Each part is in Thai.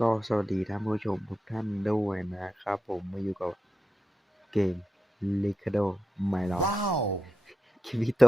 ก็สวัสดีท่านผู้ชมทุกท่านด้วยนะครับ ผมมาอยู่กับเกม l i c a d o My l o v Wow. คิมิโต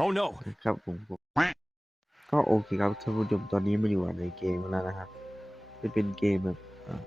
Oh no. นะครับผมผมก็โอเคครับท่านผู้ชมตอนนี้มาอยู่ในเกมแล้วนะครับ จะเป็นเกมแบบอ่า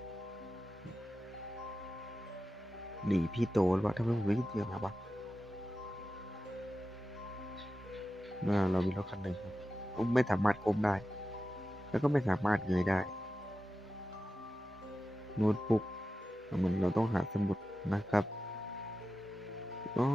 หนีพี่โตหรือเปล่าทำไมผมไม่ได้เจอมาวะน่าเรามีรถคันหนึ่งครับไม่สามารถก้มได้ แล้วก็ไม่สามารถเงยได้ โน้ตบุ๊กเหมือนเราต้องหาสมุดนะครับอ๋อ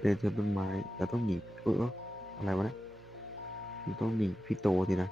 เดินชนต้นไม้เราต้องหนีเอออะไรวะนะเราต้องหนีพี่โตทีนะ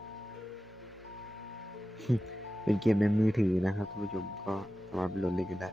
เป็นเกมในมือถือนะครับท่านผู้ชมก็สามารถไปโหลดเล่นกันได้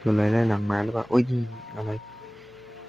ตัวอะไรได้หลังมาหรือเปล่าโอ้ยอะไร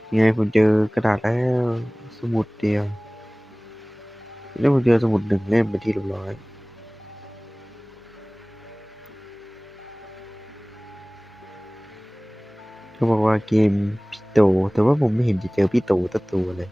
ยังไงผมเจอกระดาษแล้ว สมุดเดียว แล้วผมเจอสมุดหนึ่งเล่มเป็นที่เรียบร้อย เขาบอกว่าเกมพี่โต แต่ว่าผมไม่เห็นจะเจอพี่โตตัวตัวเลย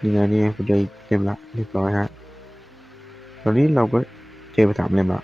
นี่ไงนี่ไงผมเจออีกเล่มละเรียบร้อยฮะ ตอนนี้เราก็เจอไปสามเล่มละ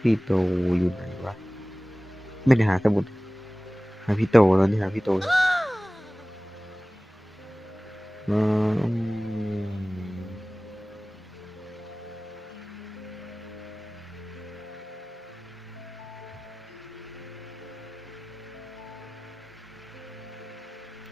พี่โตอยู่ไหนวะ ไม่ได้หาสมุดหาพี่โตตอนนี้หาพี่โตอยู่อืม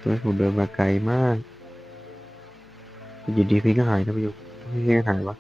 ตัวผมเดินมาไกลมากอยู่ดีพี่ก็หายนะพี่ยุพี่ก็หายวะ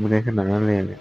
มันได้ขนาดนั้นเลยเนี่ย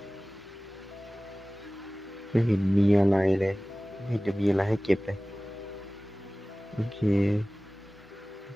ไม่เห็นมีอะไรเลย ไม่เห็นจะมีอะไรให้เก็บเลย โอเค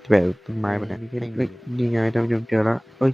แบบต้นไม้ปะเนี่ยเอ้ยนี่ไงท่านผู้ชมเจอแล้วเอ้ย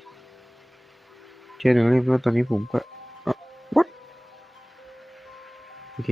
เจอหนึ่งเล่มแล้วตอนนี้ผมก็เอ่อ what โอเค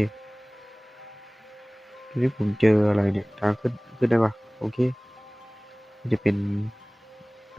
ตอนนี้ผมเจออะไรเนี่ยทางขึ้นขึ้นได้ปะโอเคมันจะเป็น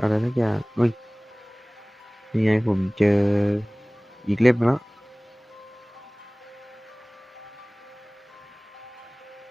อะไรสักอย่างเอ้ยนี่ไงผมเจออีกเล่มแล้ว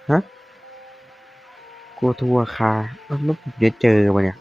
ฮะกลัวทัวร์คาร์แล้วผมจะเจอปะเนี่ย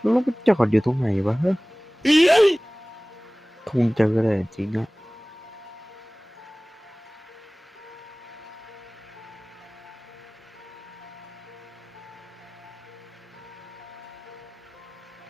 แล้วมันจอดอยู่ตรงไหนวะเฮ้ยคงเจอเลยจริงอะ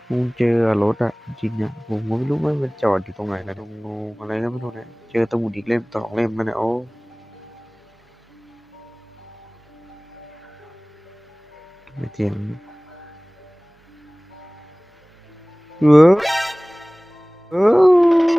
คงเจอรถอะจริงอะผมก็ไม่รู้ว่ามันจอดอยู่ตรงไหนนะตรงงอะไรก็ไม่รู้เนี่ยเจอตะมุดอีกเล่มสองเล่มแล้วเนี่ยโอ้ ไม่เจอเออเอ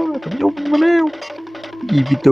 อทำยกมาแล้วอีพีโต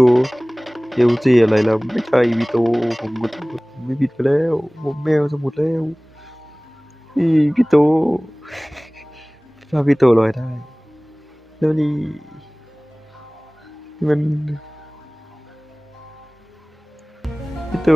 เจลซีอะไรแล้วไม่ใช่อีพีโตผมกดไม่ผิดไปแล้ว ผมแมวสมุดแล้วอีพีโตพาพี่โตลอยได้ แล้วนี่มันพี่โต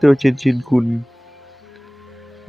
โตเชิญชินคุณ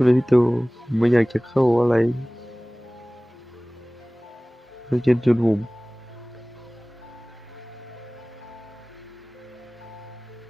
เลยพี่โตผมไม่อยากจะเข้าอะไรเราเชิญชวนผม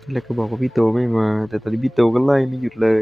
ตอนแรกก็บอกว่าพี่โตไม่มา แต่ตอนนี้พี่โตก็ไล่ไม่หยุดเลย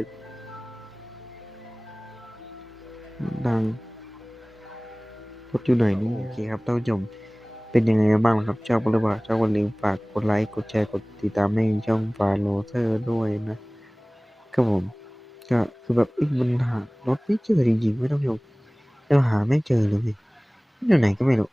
ดังรถอยู่ไหนนี่โอเคครับท่านผู้ชมเป็นยังไงกันบ้างครับชอบกันหรือเปล่าชอบกันลืมฝากกดไลค์กดแชร์กดติดตามให้ช่องฟาโรเซอร์ด้วยนะ ครับผมก็คือแบบอ้ยมันหารถไม่เจอจริงๆไม่ต้องโยมแล้วหาไม่เจอเลยอยู่ไหนก็ไม่รู้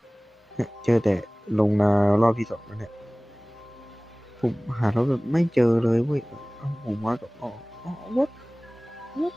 เนี่ยเจอแต่ลงนารอบที่สองนั่นแหละผมหารถแบบไม่เจอเลยเว้ยเอาผมว่าก็อ๋ออ๋อ what what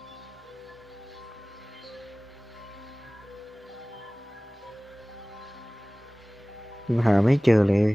หาไม่เจอเลย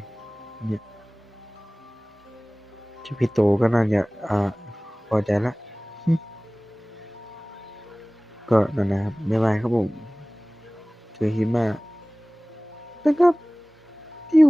เนี่ยที่พี่โตก็น่าจะอ่าพอใจละ ก็นั่นนะครับ บ๊ายบายครับผม เจอฮิมมานะครับติ้ว